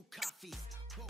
two coffees. Whoa.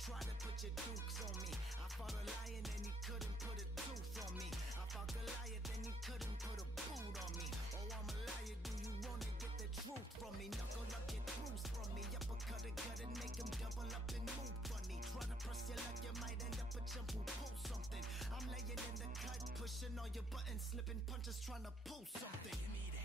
Try to put your dukes on me. I fought a lion and he couldn't put a tooth on me. I fought a liar and he couldn't put a boot on me. Oh, I'm a liar. Do you wanna get the truth from me? Knuckle up your truth from me. Uppercut a gut and make him double up and move funny. Try to press your luck, you might end up a jump who pull something. I'm laying in the cut, pushing all your buttons, slipping punches, trying to pull something. Give me that.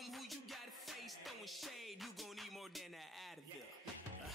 from who you gotta face. Throwing shade, you gon' need more than an Advil. Uh,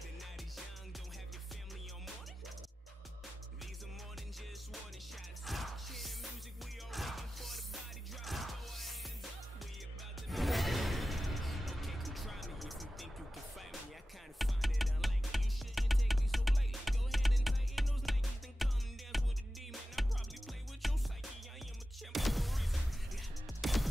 the night is young, don't have your family on morning. These are morning, just warning shots.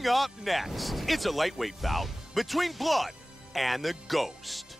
Coming up next, it's a lightweight bout between Blood and the Ghost.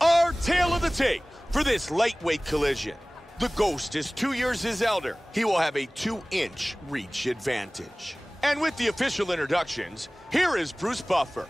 Our tale of the tape for this lightweight collision. The Ghost is two years his elder. He will have a two-inch reach advantage. And with the official introductions, here is Bruce Buffer.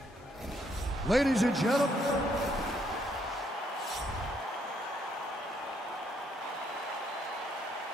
Ladies and gentlemen,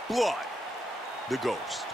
Blood, the Ghost.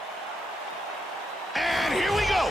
And here we go.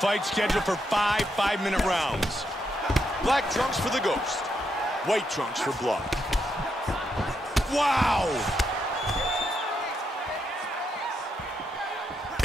Fight scheduled for five five-minute rounds. Black trunks for the Ghost. White trunks for Blood. Wow!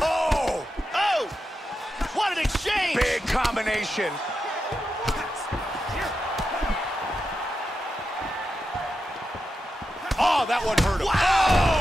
Oh! Oh! What an exchange! Big combination. Oh, that one hurt him. Wow! Oh,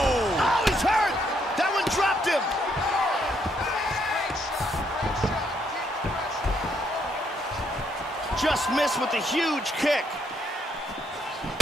Just missed with a huge kick.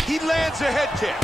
He lands a head kick.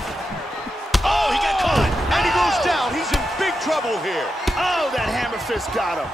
Oh, he got caught! And he goes Oh! down. He's in big trouble here. Oh, that hammer fist got him.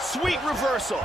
Sweet reversal.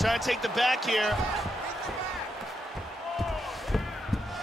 Trying to take the back here.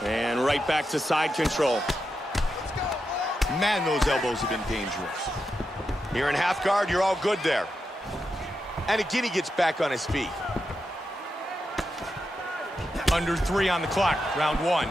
And right back to side control. Man, those elbows have been dangerous. You're in half guard, you're all good there. And again, he gets back on his feet. Under three on the clock, round one.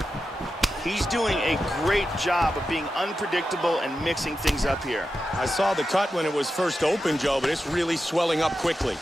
He's doing a great job of being unpredictable and mixing things up here. I saw the cut when it was first open, Joe, but it's really swelling up quickly.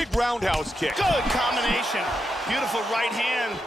Big roundhouse kick. Good combination. Beautiful right hand.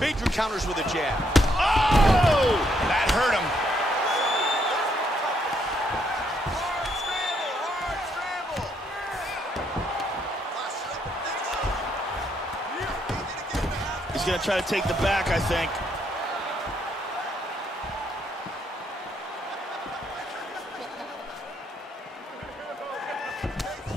Major counters with a jab. Oh! That hurt him. He's going to try to take the back, I think.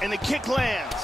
And the kick lands.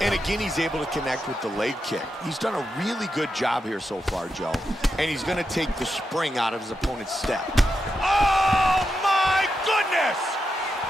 And again, he's able to connect with the leg kick. He's done a really good job here so far, Joe. And he's going to take the spring out of his opponent's step. Oh, my goodness!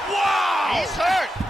Wow! He's hurt.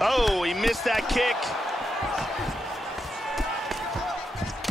Oh, he missed that kick.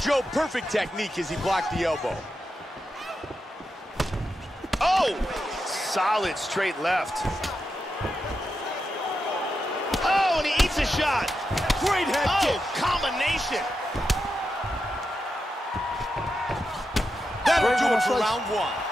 Joe, perfect technique as he blocked the elbow. Oh, solid straight left. Oh, and he eats a shot. Great head Oh, kick. combination. That'll do it for round one.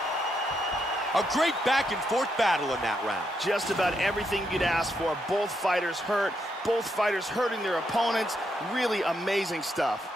A great back and forth battle in that round. Just about everything you'd ask for. Both fighters hurt, both fighters hurting their opponents. Really amazing stuff.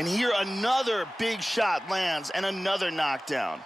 And here another big shot lands and another knockdown.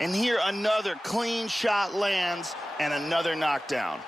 And here another clean shot lands and another knockdown.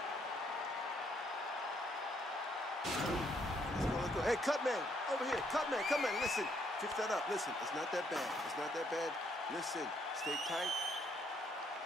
Hey, cut man, over here. Cut man, come on, listen. Fix that up. Listen, it's not that bad. It's not that bad. Listen, stay tight.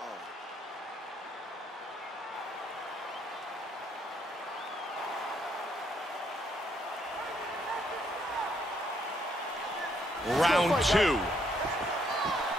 Oh. Round two.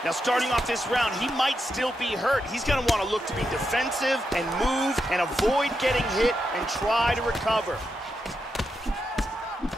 Now, starting off this round, he might still be hurt. He's going to want to look to be defensive and move and avoid getting hit and try to recover.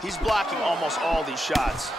He's blocking almost all these shots.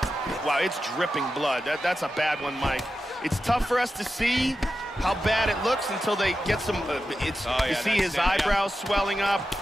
Wow, it's dripping blood. That, that's a bad one, Mike. It's tough for us to see how bad it looks until they get some. Uh, it's Oh, yeah, you see that's his it, yeah. eyebrows swelling up.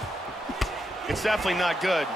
It's definitely not good.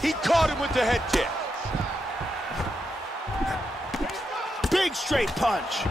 He caught him with the head kick. Big straight punch.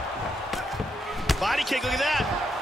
Body kick, look at that.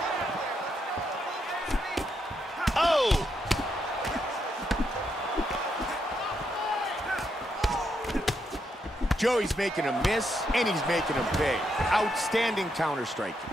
Joey's making a miss, and he's making a pay. Outstanding counter striking.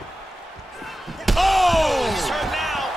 Oh! He's Oh! hurt now.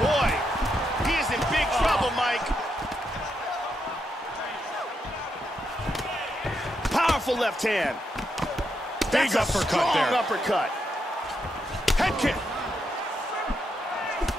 Boy, he is in big oh. trouble, Mike. Powerful left hand. Big That's a uppercut strong there. uppercut. Head kick.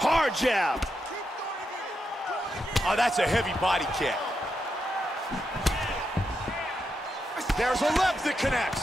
Hard jab. Oh, that's a heavy body kick. There's a left that connects.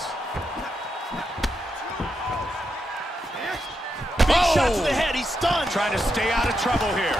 Big Oh! shot to the head. He's stunned. Trying to stay out of trouble here.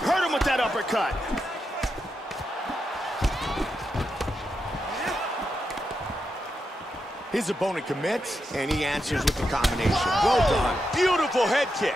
Hurt him with that uppercut. His opponent commits, and he answers with the combination. Well done. Beautiful head kick.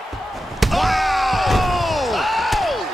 Wow! Oh!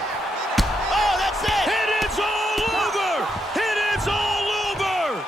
Oh, that's it! And it's all over! And it's all over!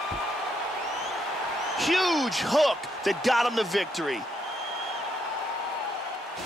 Huge hook that got him the victory.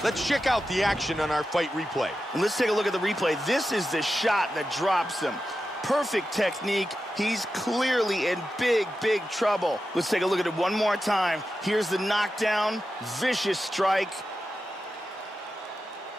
Let's check out the action on our fight replay. And let's take a look at the replay. This is the shot that drops him. Perfect technique. He's clearly in big, big trouble. Let's take a look at it one more time. Here's the knockdown. Vicious strike.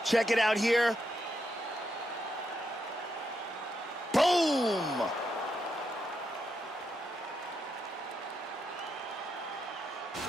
Check it out here. Boom!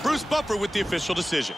Bruce Buffer with the official decision.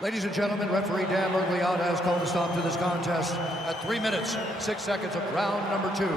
Ladies and gentlemen, referee Dan Miragliotta has called a stop to this contest at three minutes, six seconds of round number two.